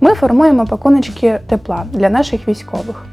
Ми формуємо пакуночки тепла для наших військових.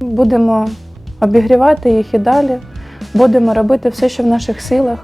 Будемо обігрівати їх і далі. Будемо робити все, що в наших силах.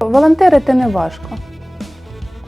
Волонтерити не важко.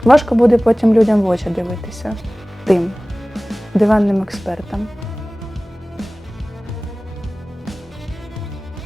Важко буде потім людям в очі дивитися тим диванним експертам.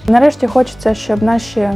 Нарешті хочеться, щоб наші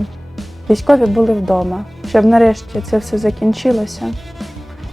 військові були вдома, щоб нарешті це все закінчилося.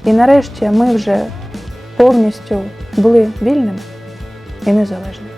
І нарешті ми вже повністю були вільними і незалежними.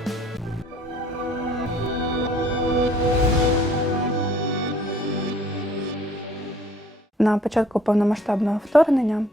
На початку повномасштабного вторгнення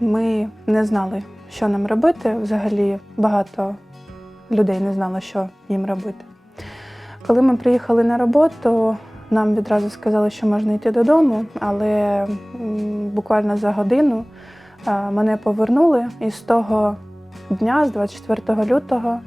ми не знали, що нам робити. Взагалі багато людей не знало, що їм робити. Коли ми приїхали на роботу, нам відразу сказали, що можна йти додому, але буквально за годину мене повернули, і з того дня, з 24 лютого,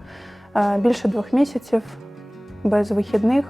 більше двох місяців без вихідних,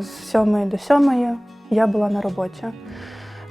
з 7 до 7 я була на роботі.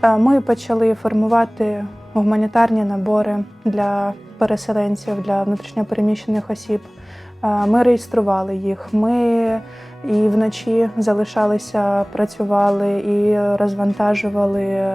Е, Ми почали формувати гуманітарні набори для переселенців, для внутрішньопереміщених осіб. Е, Ми реєстрували їх. Ми і вночі залишалися, працювали і розвантажували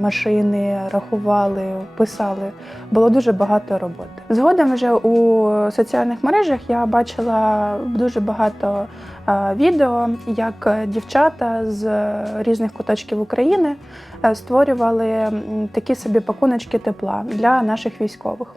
машини, рахували, писали. Було дуже багато роботи. Згодом вже у соціальних мережах я бачила дуже багато е, відео, як дівчата з різних куточків України е, створювали такі собі пакуночки тепла для наших військових.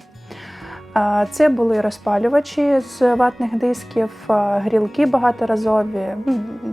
Це були розпалювачі з ватних дисків, грілки багаторазові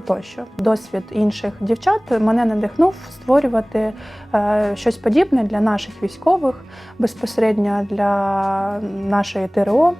тощо. Досвід інших дівчат мене надихнув створювати е, щось подібне для наших військових, безпосередньо для нашої ТРО.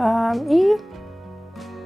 Е, І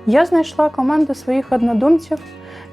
я знайшла команду своїх однодумців,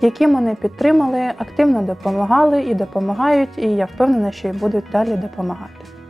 які мене підтримали, активно допомагали і допомагають, і я впевнена, що і будуть далі допомагати.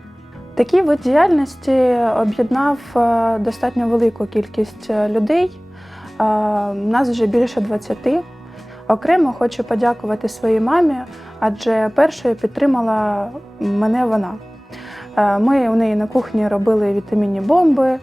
Такий вид діяльності об'єднав е, достатньо велику кількість е, людей. Е, Нас вже більше 20. Окремо хочу подякувати своїй мамі, адже першою підтримала мене вона. Ми у неї на кухні робили вітамінні бомби,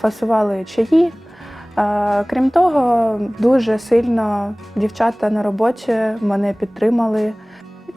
фасували чаї. Крім того, дуже сильно дівчата на роботі мене підтримали.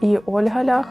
І Ольга Лях,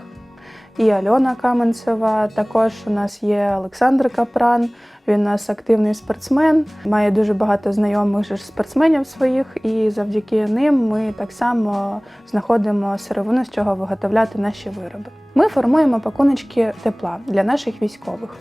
і Альона Каменцева. Також у нас є Олександр Капран. Він у нас активний спортсмен, має дуже багато знайомих же спортсменів своїх, і завдяки ним ми так само знаходимо сировину, з чого виготовляти наші вироби. Ми формуємо пакуночки тепла для наших військових.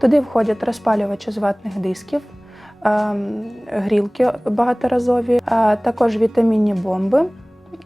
Туди входять розпалювачі з ватних дисків, ем, грілки багаторазові, а також вітамінні бомби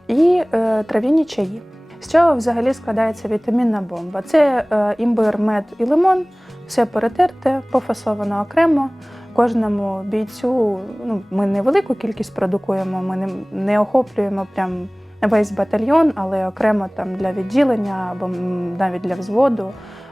і е, трав'яні чаї. З чого взагалі складається вітамінна бомба? Це е, імбир, мед і лимон, все перетерте, пофасовано окремо. Кожному бійцю ну, ми невелику кількість продукуємо, ми не, не охоплюємо прям весь батальйон, але окремо там для відділення або навіть для взводу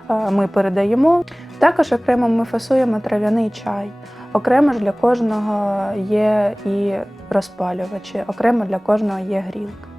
е, ми передаємо. Також окремо ми фасуємо трав'яний чай. Окремо ж для кожного є і розпалювачі, окремо для кожного є грілка.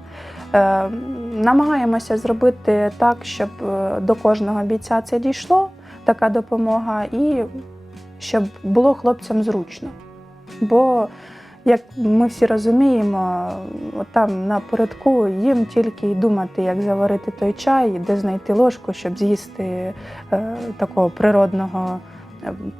Е, Намагаємося зробити так, щоб е, до кожного бійця це дійшло, така допомога, і щоб було хлопцям зручно. Бо, як ми всі розуміємо, там на передку їм тільки й думати, як заварити той чай, де знайти ложку, щоб з'їсти е, такого природного,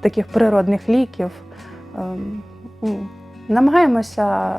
таких природних ліків. Е, намагаємося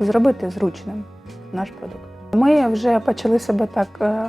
зробити зручним наш продукт. Ми вже почали себе так е,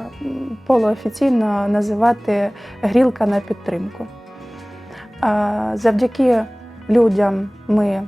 полуофіційно називати грілка на підтримку. Завдяки людям ми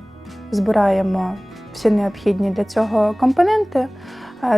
збираємо всі необхідні для цього компоненти.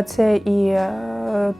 Це і е,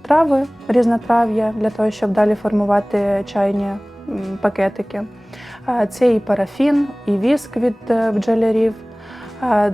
трави, різнотрав'я для того, щоб далі формувати чайні пакетики. Це і парафін, і віск від е, бджолярів.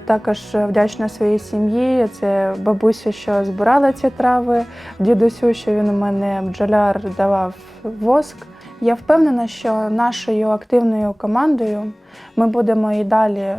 Також вдячна своїй сім'ї. Це бабусі, що збирала ці трави, дідусю, що він у мене бджоляр давав воск. Я впевнена, що нашою активною командою ми будемо і далі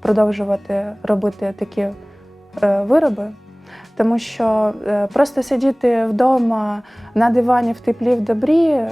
продовжувати робити такі е, вироби, тому що е, просто сидіти вдома на дивані в теплі в добрі е,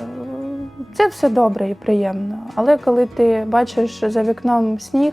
це все добре і приємно. Але коли ти бачиш за вікном сніг,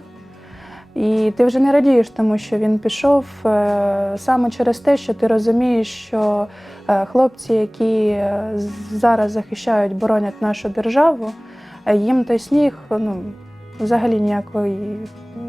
і ти вже не радієш тому, що він пішов е, саме через те, що ти розумієш, що е, хлопці, які е, зараз захищають, боронять нашу державу, їм той сніг ну, взагалі ніякої,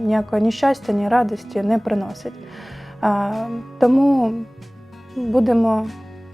ніякого ні щастя, ні радості не приносить. Тому будемо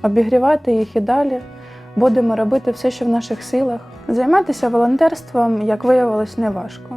обігрівати їх і далі, будемо робити все, що в наших силах. Займатися волонтерством, як виявилось, не важко.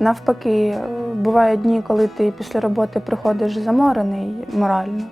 Навпаки, бувають дні, коли ти після роботи приходиш заморений морально,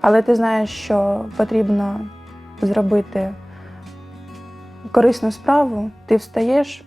але ти знаєш, що потрібно зробити корисну справу, ти встаєш,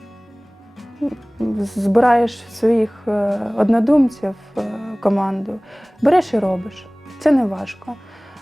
збираєш своїх е, однодумців е, команду, береш і робиш. Це не важко.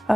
Е,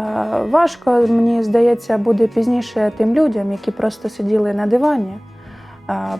Важко, мені здається, буде пізніше тим людям, які просто сиділи на дивані,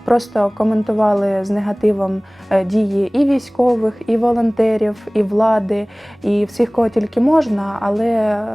просто коментували з негативом е, дії і військових, і волонтерів, і влади, і всіх, кого тільки можна, але е,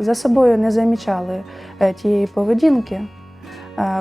за собою не замічали е, тієї поведінки.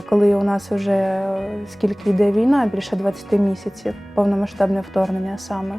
Коли у нас вже скільки йде війна, більше 20 місяців, повномасштабне вторгнення саме,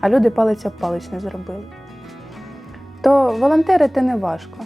а люди палець об палець не зробили. То волонтерити не важко.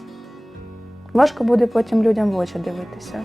Важко буде потім людям в очі дивитися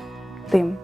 тим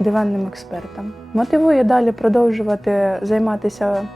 диванним експертам. Мотивує далі продовжувати займатися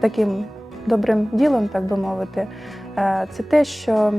таким добрим ділом, так би мовити. Е, Це те, що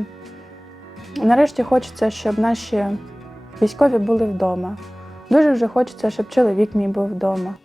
нарешті хочеться, щоб наші військові були вдома. Дуже вже хочеться, щоб чоловік мій був вдома.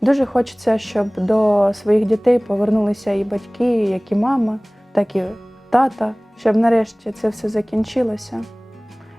Дуже хочеться, щоб до своїх дітей повернулися і батьки, як і мама, так і тата, щоб нарешті це все закінчилося.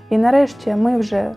І нарешті ми вже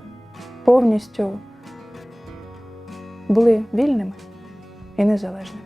повністю були вільними і незалежними.